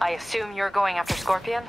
I assume you're going after Scorpion?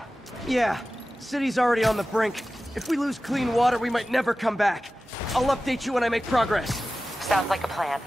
Yeah. City's already on the brink. If we lose clean water, we might never come back. I'll update you when I make progress. Sounds like a plan.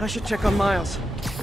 I should check on Miles.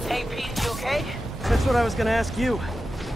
Hey, Pete, you okay? That's what I was gonna ask you.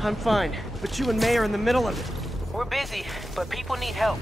I'm fine, but you and May are in the middle of it. We're busy, but people need help.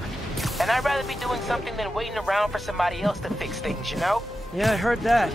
And I'd rather be doing something than waiting around for somebody else to fix things, you know? Yeah, I heard that.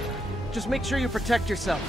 Just make sure you protect yourself.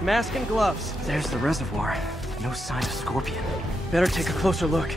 Mask and gloves. There's the reservoir. No sign of Scorpion. Better take a closer look.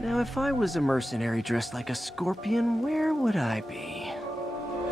Now, if I was a mercenary dressed like a scorpion, where would I be?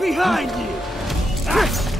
Behind you! Ah!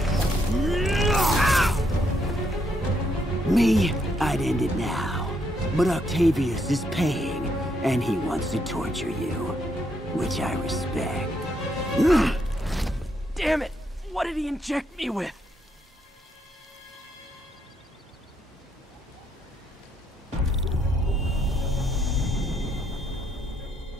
Me, I'd end it now. But Octavius is paying, and he wants to torture you. Which I respect. Damn it! What did he inject me with?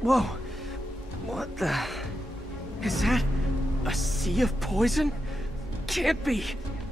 Whoa! What the... Is that... a sea of poison? Can't be!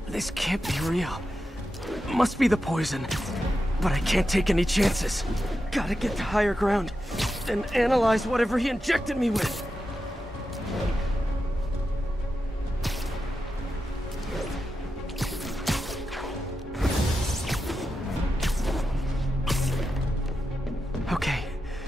This can't be real. Must be the poison. But I can't take any chances. Gotta get to higher ground. Then analyze whatever he injected me with. Okay,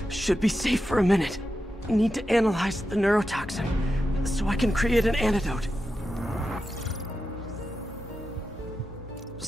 should be safe for a minute. Need to analyze the neurotoxin, so I can create an antidote.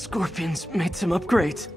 Scorpions made some upgrades.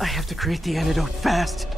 I have to create the antidote fast.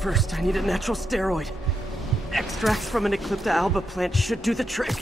First, I need a natural steroid. Extracts from an Eclipta alba plant should do the trick.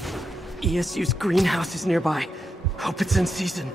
ESU's greenhouse is nearby. Hope it's in season.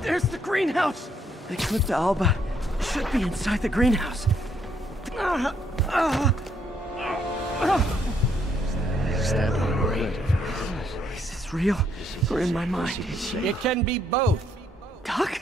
There's the greenhouse! The Eclipta alba should be inside the greenhouse. Ah, ah, ah. Is this real or in my mind? It can be both. Doc?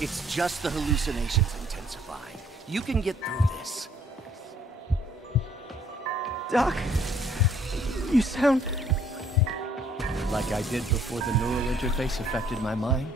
It's just the hallucinations intensifying. You can get through this. Doc? You sound... Like I did before the neural interface affected my mind.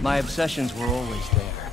My obsessions were always there,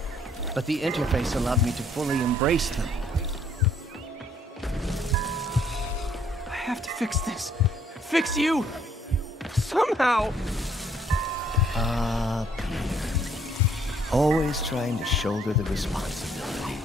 but the interface allowed me to fully embrace them. I have to fix this. Fix you! Somehow! Ah, Peter. Always trying to shoulder the responsibility,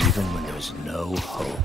even when there's no hope.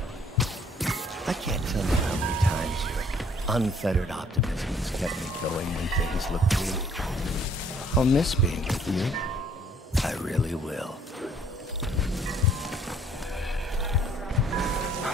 I can't tell you how many times your unfettered optimism has kept me going when things look bleak. I'll miss being with you. I really will.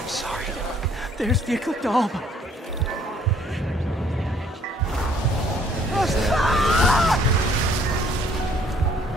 I'm sorry. There's the Eclipta alba.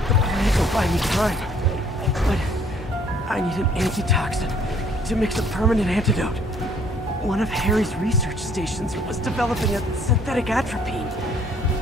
The plague will buy me time. But I need an antitoxin to mix a permanent antidote. One of Harry's research stations was developing a synthetic atropine.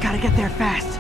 Gotta get there fast.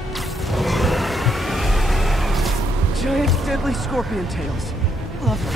Giant deadly scorpion tails. Lovely.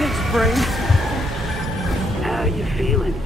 Pig's brain.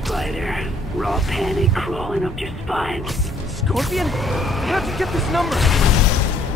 Spider. Raw panic crawling up your spine. Scorpion? How'd you get this number?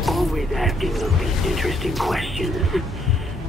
Always asking the least interesting questions.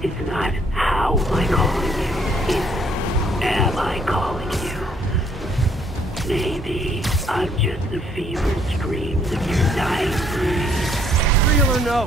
It's not how am I calling you, it's am I calling you. Maybe I'm just the fevered screams of your dying breed. Real or no?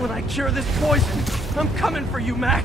When I cure this poison, I'm coming for you, Mac.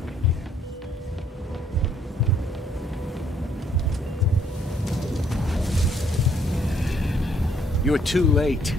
You're too late.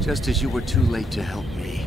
Just as you were too late to help me.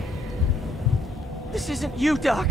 This isn't you, Doc.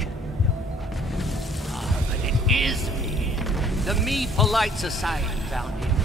Ah, but it is me. The me polite society found in me.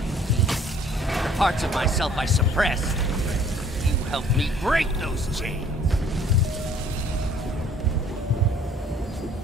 The parts of myself I suppressed. You helped me break those chains.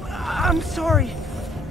I'm sorry.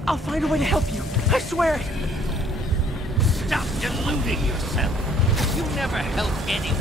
I'll find a way to help you. I swear it. Stop deluding yourself. You never help anyone.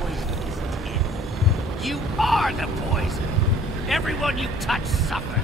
Poison isn't it. You are the poison. Everyone you touch suffers.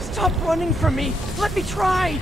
Stop running from me. Let me try.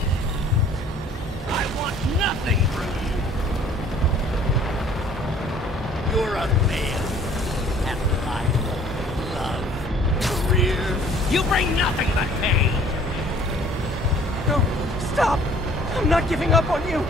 I want nothing from you. You're a failure. At life, love, career. You bring nothing but pain. No, stop. I'm not giving up on you.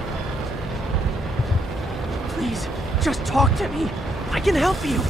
Please, just talk to me. I can help you.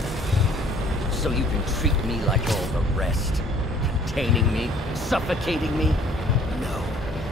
So you can treat me like all the rest. Containing me, suffocating me. No,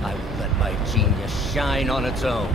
I will let my genius shine on its own.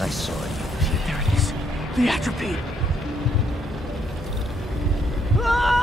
I saw you, There it is. The atropine. It's ah!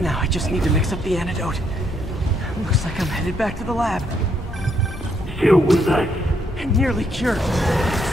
Now I just need to mix up the antidote. Looks like I'm headed back to the lab. Still with us. And nearly cured.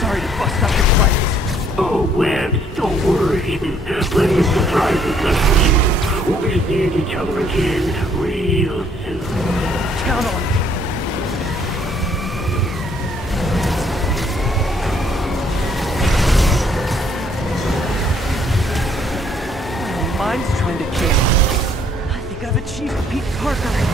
Sorry to bust up your plans. Oh, Webs, don't worry. Plenty of surprises left for you. We'll be seeing each other again real soon. Count on it.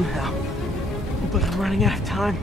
Somehow. But I'm running out of time.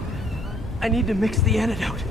I need to mix the antidote.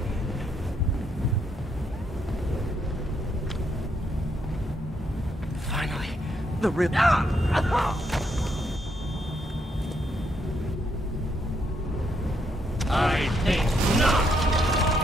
Finally, the real. I think not.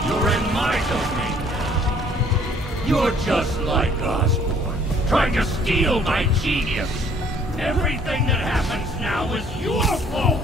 You're in my domain now. You're just like Osborn, trying to steal my genius. Everything that happens now is your fault.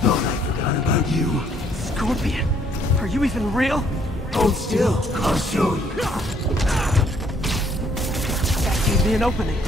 Thought I forgot about you. Scorpion, are you even real? Hold still. I'll show you. That gave me an opening.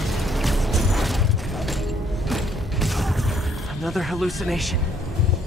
Another hallucination.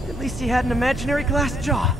At least he had an imaginary glass jaw.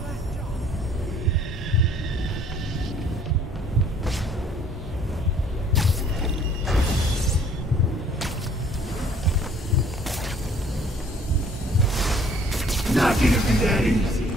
That easy.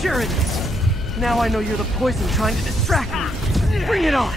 Sure it is. Now I know you're the poison trying to distract me. Bring it on!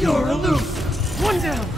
You're a aloof! One down!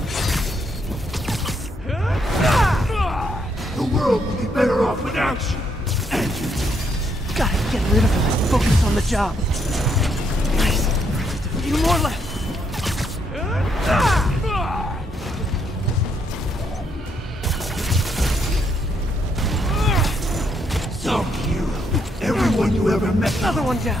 One down.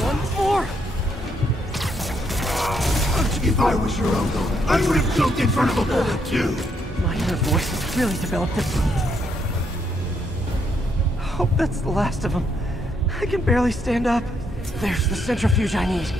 One more! If I was your uncle, I would have jumped in front of a bullet too. My inner voice has really developed this. Hope that's the last of them. I can barely stand up. There's the centrifuge I need.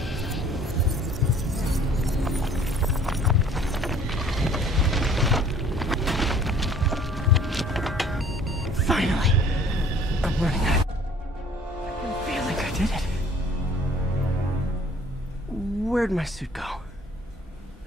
My suit go?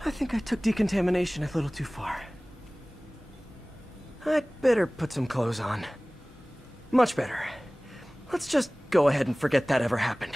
I think I took decontamination a little too far. I'd better put some clothes on. Much better. Let's just go ahead and forget that ever happened.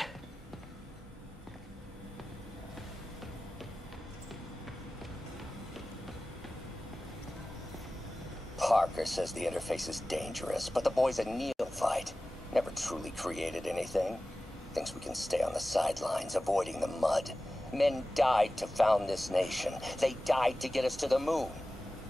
Parker says the interface is dangerous, but the boy's a neophyte. Never truly created anything. Thinks we can stay on the sidelines, avoiding the mud. Men died to found this nation. They died to get us to the moon.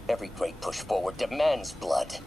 Every great push forward demands blood.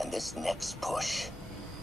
And this next push,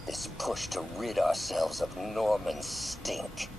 this push to rid ourselves of Norman's stink,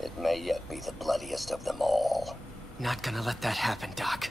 it may yet be the bloodiest of them all. Not gonna let that happen, Doc.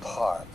Parker.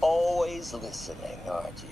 Always listening, aren't you?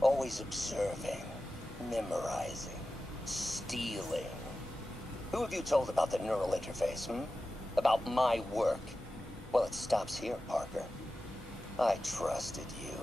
Always observing, memorizing, stealing. Who have you told about the neural interface, hmm? About my work? Well, it stops here, Parker. I trusted you.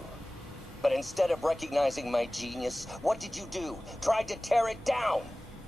But instead of recognizing my genius, what did you do? Tried to tear it down.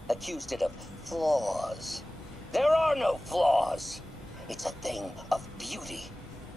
Accused it of flaws. There are no flaws. It's a thing of beauty.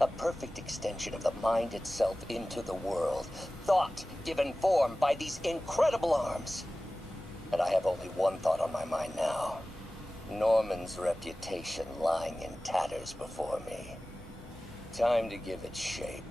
A perfect extension of the mind itself into the world. Thought given form by these incredible arms. And I have only one thought on my mind now. Norman's reputation lying in tatters before me. Time to give it shape.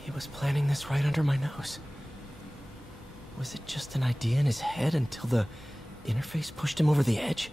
He was planning this right under my nose. Was it just an idea in his head until the interface pushed him over the edge?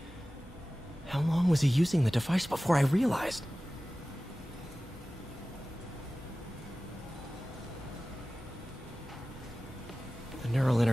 How long was he using the device before I realized?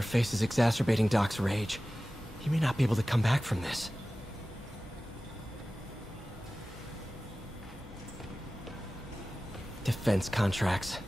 Neural interface is exacerbating Doc's rage. He may not be able to come back from this. Defense contracts.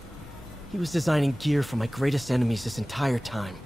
He was designing gear for my greatest enemies this entire time.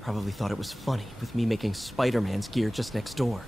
Probably thought it was funny with me making Spider-Man's gear just next door.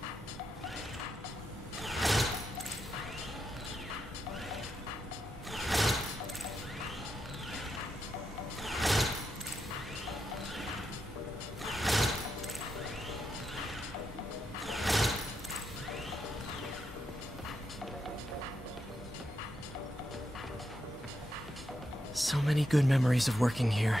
Many good memories of working here.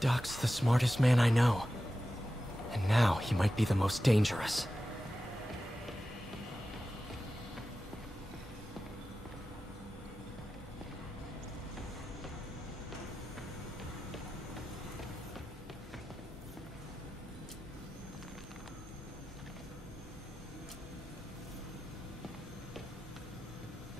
Doc's the smartest man I know. And now he might be the most dangerous.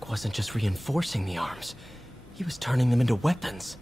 Doc wasn't just reinforcing the arms. He was turning them into weapons.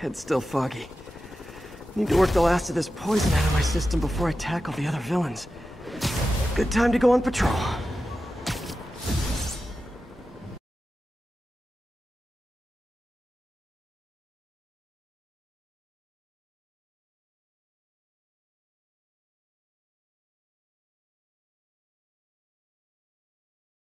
Head's still foggy. Need to work the last of this poison out of my system before I tackle the other villains. Good time to go on patrol.